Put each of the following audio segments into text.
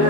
you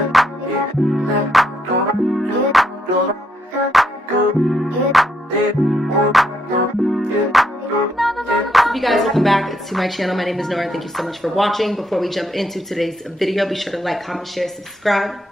guys welcome back to my channel my name is Norah. Thank you so much for watching. Before we jump into today's video be sure to like comment share subscribe.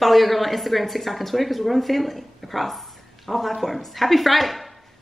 Follow your girl on Instagram TikTok and Twitter because we're growing family across all platforms. Happy Friday.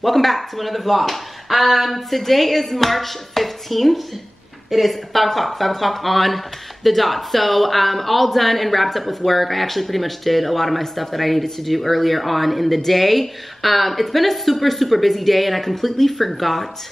Welcome back to another vlog. Um today is March 15th it is five o'clock, five o'clock on the dot. So um, all done and wrapped up with work. I actually pretty much did a lot of my stuff that I needed to do earlier on in the day. Um, it's been a super, super busy day and I completely forgot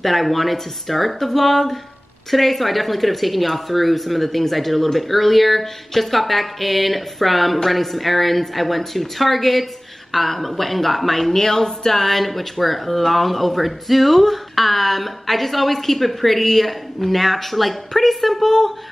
that I wanted to start the vlog today. So I definitely could have taken y'all through some of the things I did a little bit earlier. Just got back in from running some errands. I went to Target um, went and got my nails done, which were long overdue. Um, I just always keep it pretty natural, like pretty simple.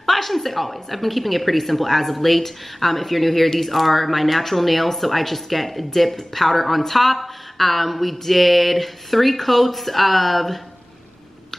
Well, I shouldn't say always. I've been keeping it pretty simple as of late. Um, if you're new here, these are my natural nails. So I just get dip powder on top. Um, we did three coats of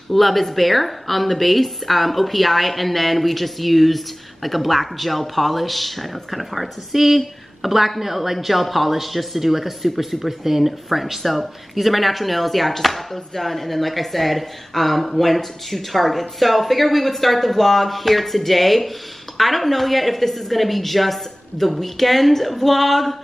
Love is Bare on the base, um, OPI, and then we just used like a black gel polish. I know it's kind of hard to see a black nail like gel polish just to do like a super super thin French. So these are my natural nails. Yeah I just got those done. And then like I said um, went to Target. So figured we would start the vlog here today. I don't know yet if this is gonna be just the weekend vlog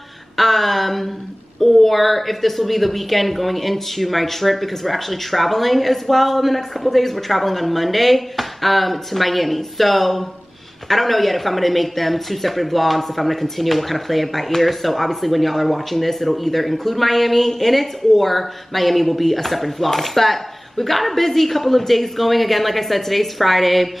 um, or if this will be the weekend going into my trip because we're actually traveling as well in the next couple days. We're traveling on Monday um, to Miami. So I don't know yet if I'm gonna make them two separate vlogs, if I'm gonna continue, we'll kind of play it by ear. So obviously when y'all are watching this, it'll either include Miami in it or Miami will be a separate vlog. But we've got a busy couple of days going. Again, like I said, today's Friday.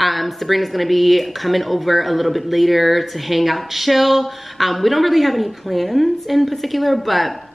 Um, Sabrina's gonna be coming over a little bit later to hang out, chill. Um, we don't really have any plans in particular, but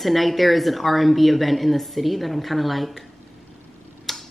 tonight there is an R&B event in the city that I'm kind of like,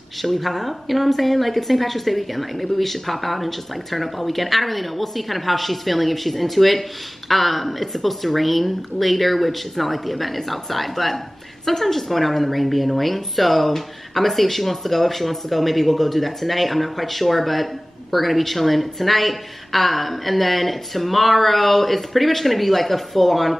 should we pop out? You know what I'm saying? Like it's St. Patrick's Day weekend. Like maybe we should pop out and just like turn up all weekend. I don't really know. We'll see kind of how she's feeling if she's into it. Um, it's supposed to rain later, which it's not like the event is outside, but sometimes just going out in the rain be annoying. So I'm gonna see if she wants to go. If she wants to go, maybe we'll go do that tonight. I'm not quite sure, but we're gonna be chilling tonight. Um, and then tomorrow is pretty much gonna be like a full on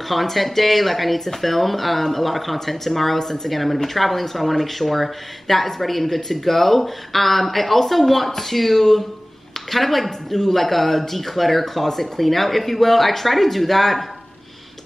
content day. Like I need to film um, a lot of content tomorrow since again, I'm gonna be traveling. So I wanna make sure that is ready and good to go. Um, I also want to kind of like do like a declutter closet clean out, if you will. I try to do that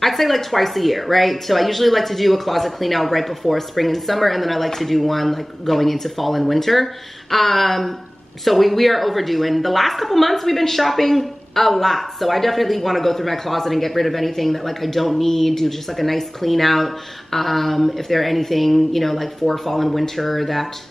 I'd say like twice a year, right? So I usually like to do a closet clean out right before spring and summer, and then I like to do one like going into fall and winter. Um, so we, we are overdue. And the last couple months we've been shopping a lot. So I definitely want to go through my closet and get rid of anything that like I don't need, do just like a nice clean out. Um, if there anything, you know, like for fall and winter that,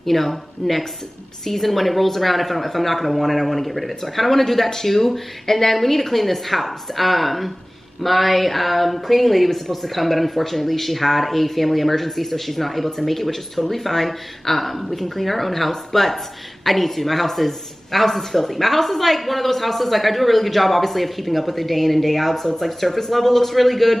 you know, next season when it rolls around, if, I if I'm not going to want it, I want to get rid of it. So I kind of want to do that too. And then we need to clean this house. Um, my um, cleaning lady was supposed to come, but unfortunately she had a family emergency, so she's not able to make it, which is totally fine. Um, we can clean our own house, but I need to. My house is my house is filthy. My house is like one of those houses, like I do a really good job, obviously, of keeping up with it day in and day out. So it's like surface level looks really good,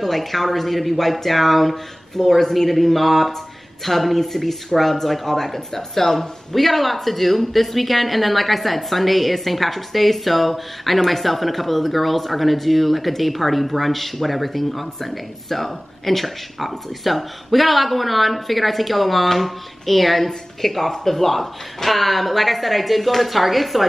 but like counters need to be wiped down, floors need to be mopped tub needs to be scrubbed, like all that good stuff. So we got a lot to do this weekend. And then like I said, Sunday is St. Patrick's Day. So I know myself and a couple of the girls are gonna do like a day party, brunch, whatever thing on Sunday. So, and church, obviously. So we got a lot going on. Figured I'd take y'all along and kick off the vlog. Um, like I said, I did go to Target. So I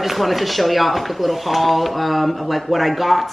just wanted to show y'all a quick little haul um, of like what I got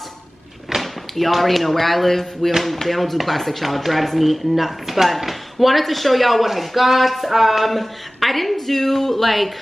y'all already know where I live. We don't, they don't do plastic, child. Drives me nuts. But wanted to show y'all what I got. Um, I didn't do like,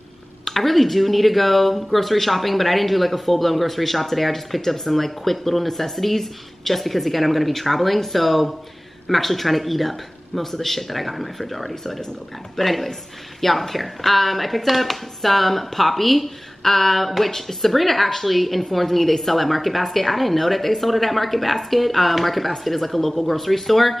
I really do need to go grocery shopping, but I didn't do like a full blown grocery shop today. I just picked up some like quick little necessities just because again, I'm gonna be traveling. So I'm actually trying to eat up most of the shit that I got in my fridge already so it doesn't go bad. But anyways, y'all don't care. Um, I picked up some Poppi uh, which Sabrina actually informed me they sell at Market Basket. I didn't know that they sold it at Market Basket. Uh, Market Basket is like a local grocery store.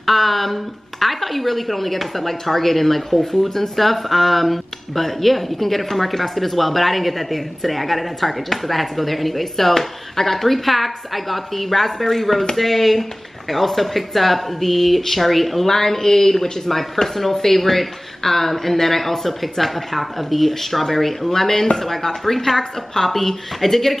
Um, I thought you really could only get this at like Target and like Whole Foods and stuff. Um, but yeah, you can get it from Market Basket as well. But I didn't get that there today. I got it at Target just because I had to go there anyway. So I got three packs. I got the Raspberry Rosé. I also picked up the Cherry Limeade, which is my personal favorite. Um, and then I also picked up a pack of the strawberry lemon. So I got three packs of Poppi. I did get a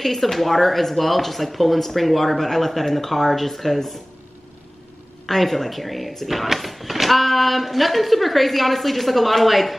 case of water as well, just like Poland spring water, but I left that in the car just cause I didn't feel like carrying it to be honest. Um, nothing super crazy, honestly, just like a lot of like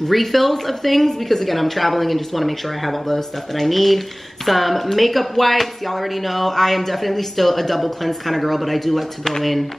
refills of things because again, I'm traveling and just wanna make sure I have all the stuff that I need. Some makeup wipes, y'all already know I am definitely still a double cleanse kind of girl, but I do like to go in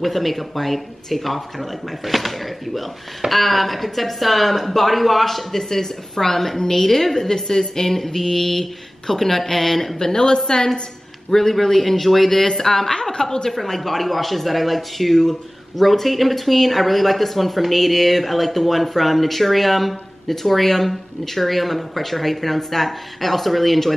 with a makeup wipe, take off kind of like my first layer, if you will. Um, I picked up some body wash. This is from Native. This is in the coconut and vanilla scent. Really, really enjoy this. Um, I have a couple different like body washes that I like to rotate in between. I really like this one from Native. I like the one from Naturium. Naturium, Naturium, I'm not quite sure how you pronounce that. I also really enjoy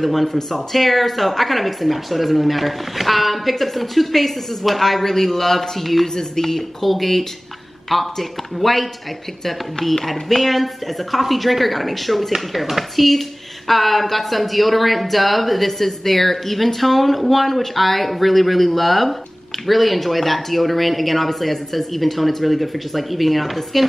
the one from Saltair, so I kind of mix and match, so it doesn't really matter. Um, picked up some toothpaste. This is what I really love to use is the Colgate Optic White. I picked up the Advanced as a coffee drinker. Gotta make sure we're taking care of our teeth. Um, got some deodorant Dove. This is their Even Tone one, which I really, really love really enjoy that deodorant. Again, obviously, as it says even tone, it's really good for just like evening out the skin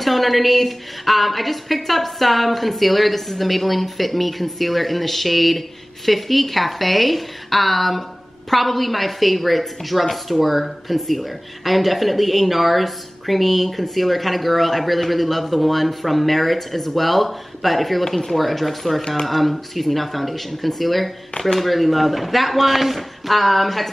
tone underneath. Um, I just picked up some concealer. This is the Maybelline Fit Me concealer in the shade 50 Cafe. Um, probably my favorite drugstore concealer. I am definitely a NARS creamy concealer kind of girl. I really, really love the one from Merit as well. But if you're looking for a drugstore, um, excuse me, not foundation, concealer, really, really love that one. Um, had to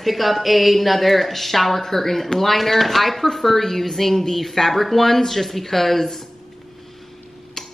pick up another shower curtain liner. I prefer using the fabric ones just because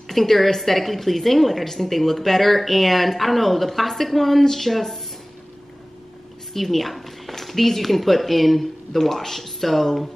I think they're aesthetically pleasing. Like I just think they look better. And I don't know, the plastic ones just skeeve me out. These you can put in the wash. So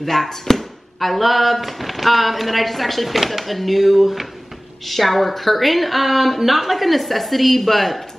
that I loved. Um, and then I just actually picked up a new shower curtain. Um, not like a necessity, but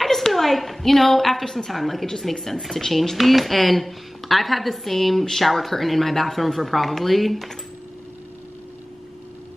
I just feel like, you know, after some time, like it just makes sense to change these. And I've had the same shower curtain in my bathroom for probably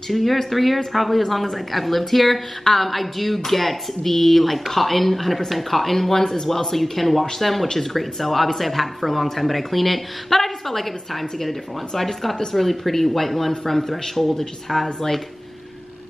two years, three years, probably as long as like I've lived here. Um, I do get the like cotton, 100% cotton ones as well, so you can wash them, which is great. So obviously I've had it for a long time, but I clean it. But I just felt like it was time to get a different one. So I just got this really pretty white one from Threshold. It just has like,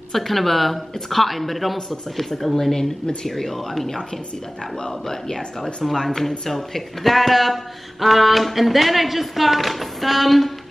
it's like kind of a, it's cotton, but it almost looks like it's like a linen material. I mean, y'all can't see that that well, but yeah, it's got like some lines in it. So pick that up. Um, and then I just got some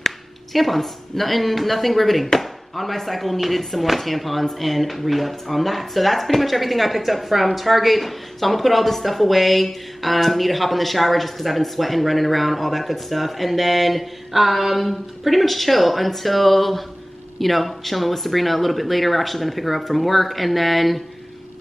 tampons, nothing, nothing riveting on my cycle needed some more tampons and re-upped on that. So that's pretty much everything I picked up from Target. So I'm gonna put all this stuff away. Um, need to hop in the shower just cause I've been sweating, running around, all that good stuff. And then um, pretty much chill until, you know, chilling with Sabrina a little bit later. We're actually gonna pick her up from work and then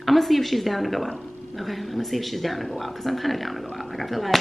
I'm gonna see if she's down to go out. Okay, I'm gonna see if she's down to go out cause I'm kind of down to go out. Like I feel like,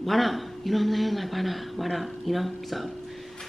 why not? You know what I'm saying? Like why not? Why not? You know, so.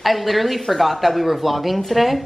I literally forgot that we were vlogging today.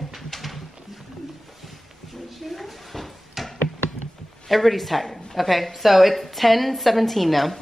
Everybody's tired, okay? So it's 10, 17 now.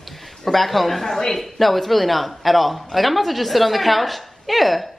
We're back home. No, it's really not at all. Like I'm about to just sit on the couch. Yeah.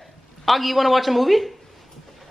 Augie, you wanna watch a movie?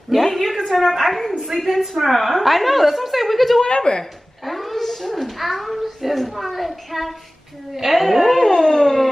Yeah. you can turn up. I can sleep in tomorrow. I know, that's what I'm saying. We could do whatever. I'm just yeah. on the couch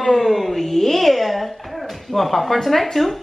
Oh, yeah. You want popcorn tonight too?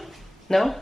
No?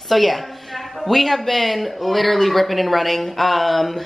So yeah, we have been literally ripping and running. Um,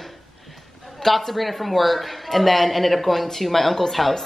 got Sabrina from work and then ended up going to my uncle's house.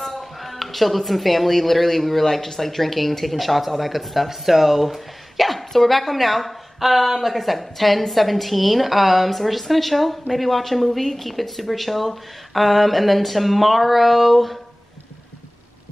Chilled with some family. Literally, we were like just like drinking, taking shots, all that good stuff. So yeah, so we're back home now. Um, like I said, 10, 17. Um, so we're just gonna chill, maybe watch a movie, keep it super chill. Um, and then tomorrow,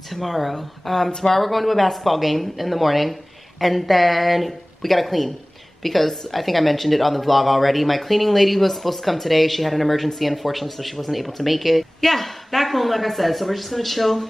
tomorrow, um, tomorrow we're going to a basketball game in the morning. And then we gotta clean because I think I mentioned it on the vlog already. My cleaning lady was supposed to come today. She had an emergency, unfortunately, so she wasn't able to make it. Yeah, back home, like I said. So we're just gonna chill,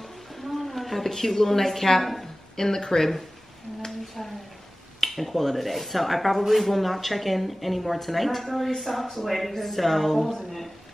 have a cute little nightcap in the crib and call it a day. So I probably will not check in anymore tonight. so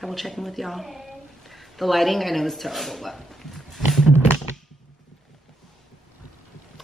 I will check in with y'all. The lighting I know is terrible, but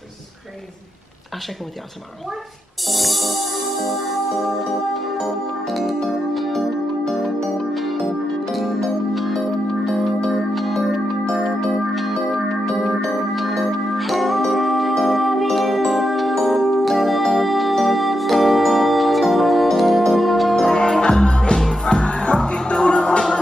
this is crazy. I'll check in with y'all tomorrow.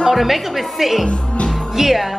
Oh, the makeup is sitting. Yeah.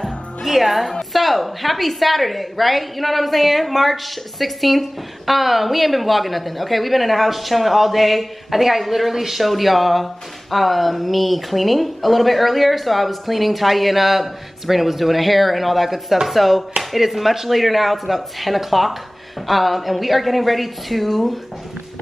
So, happy Saturday, right? You know what I'm saying? March 16th. Um, we ain't been vlogging nothing, okay? We've been in the house chilling all day. I think I literally showed y'all um, me cleaning a little bit earlier. So I was cleaning, tidying up. Sabrina was doing her hair and all that good stuff. So it is much later now. It's about 10 o'clock. Um, and we are getting ready to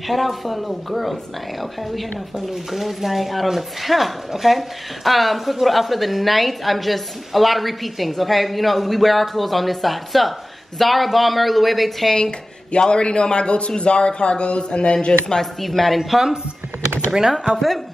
head out for a little girls night okay? We heading out for a little girls night out on the town okay? Um quick little outfit of the night. I'm just a lot of repeat things okay? You know we wear our clothes on this side. So zara bomber louis tank. Y'all already know my go-to zara cargos and then just my steve madden pumps. Sabrina outfit?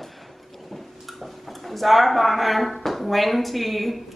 Zara bomber wayne t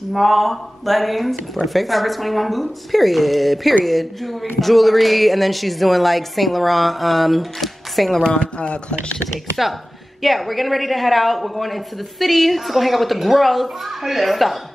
mall leggings perfect. Forever 21 boots. Period period. Jewelry. jewelry and then she's doing like saint laurent um saint laurent uh clutch to take. So yeah we're getting ready to head out. We're going into the city to go hang out with the girls. Hello. so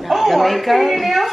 oh the are you painting your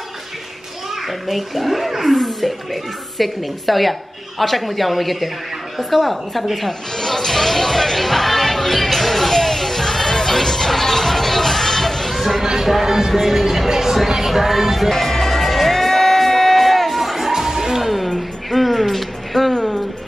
makeup the makeup sick baby. Sickening. So yeah i'll check in with y'all when we get there. Let's go out. Let's have a good time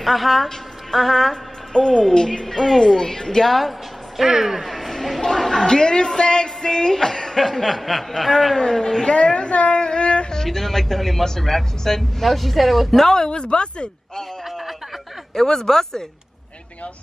Uh-huh. Uh-huh. Ooh. Ooh. Yeah. Mm. Get it sexy. Mm, Get it sexy. She didn't like the honey mustard wrap, she said? No, she said it was. No, it was bussin'. Oh, okay, okay. It was bussin'. Anything else?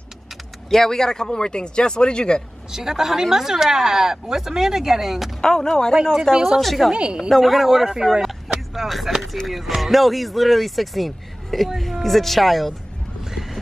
Yeah, we got a couple more things. Jess, what did you get? She got the honey mustard wrap what's amanda getting Oh no, I didn't Wait, know if did that was all she got. me? No, we're gonna order order for you right now. he's about 17 years old No, he's literally 16. he's a child.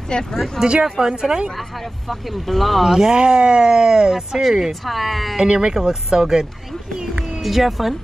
Did you have fun tonight? I had a fucking blast. Yes, Such a good serious. time. And your makeup looks so good. Thank you. Did you have fun?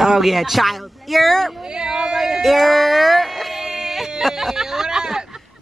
Oh yeah, child. Yeah. Yeah.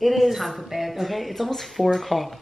It is Time for bed. okay. It's almost four o'clock.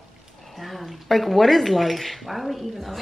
Damn. Like, what is life? Why are we even up? Ooh,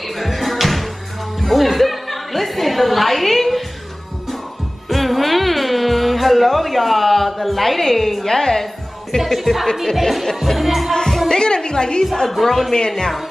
the, listen, the lighting. Mm-hmm. Hello, y'all. The lighting, yes. They're gonna be like, he's a grown man now.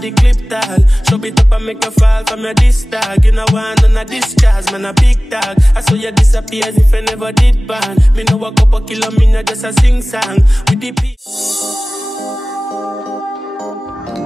The clip tag. Show it up and make you fall from your disc tag. You know one on a discharge, man a big dog. I saw you disappear as if I never did ban. Me know a couple kilo, me not just a sing song. With the beat.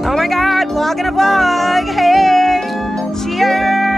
Oh my God, vlogging a vlog. Hey, cheers.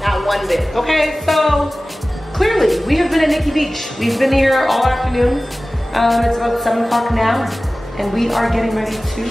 Not one bit. Okay, so clearly we have been at Nikki Beach. We've been here all afternoon. Um, it's about seven o'clock now, and we are getting ready to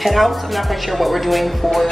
head out. I'm not quite sure what we're doing for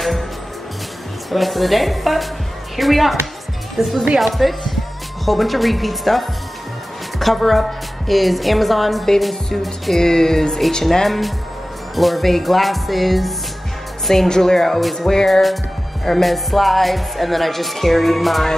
the rest of the day, but here we are. This was the outfit. A whole bunch of repeat stuff. Cover up is Amazon. Bathing suit is H&M. Loewe glasses, same jewelry I always wear, Hermes slides, and then I just carried my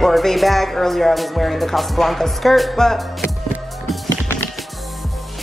Loewe bag. Earlier I was wearing the Casablanca skirt, but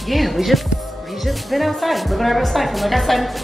yeah, we just we just been outside, living our best life. And like I said,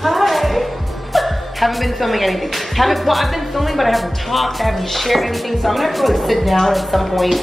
hi. haven't been filming anything. Haven't well, I've been filming, but I haven't talked. I haven't shared anything. So I'm gonna have to really sit down at some point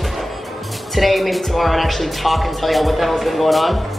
today, maybe tomorrow, and actually talk and tell y'all what the hell's been going on.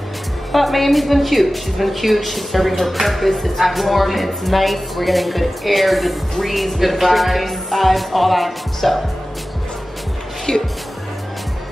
But Miami's been cute. She's been cute. She's serving her purpose. It's warm. It's nice. We're getting good air, good breeze, good, Good vibes. vibes, all that. So cute,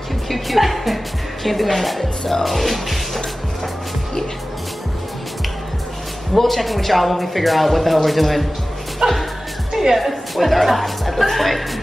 cute, cute, cute. Can't be mad at it. So yeah, we'll check in with y'all when we figure out what the hell we're doing Yes. with our lives at this point.